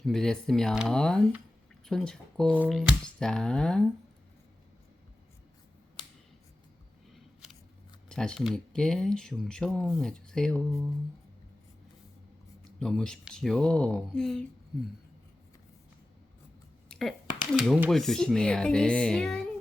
준비됐으면 손 잡고 시작. 자신 있게 슝슝 해주세요. 너무 쉽지요? 네. 이런 걸 조심해야 아니, 돼. 쉬운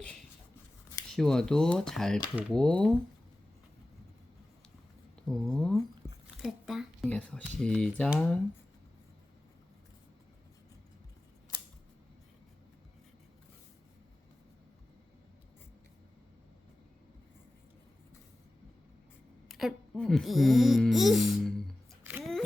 쉬워도 잘 보고 또 됐다. 시작. 에, 이, 이. 음.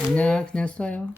아니야 그냥 써요.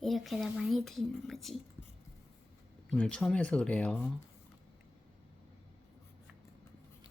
이렇게 나 많이 들리는 거지. 오늘 처음 해서 그래요.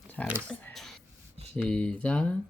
잘했어요. 시작.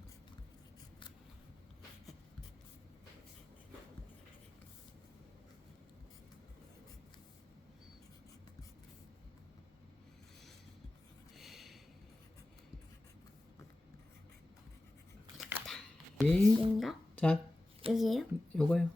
인가? 시작. 여기에요? 요거요.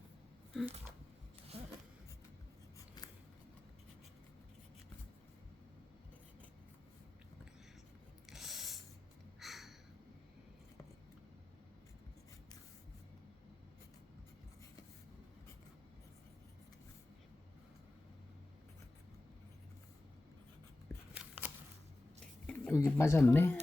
여기 맞았네.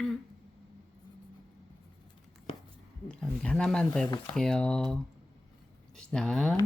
응. 자, 여기 하나만 더 해볼게요. 시작.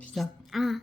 시작. 아,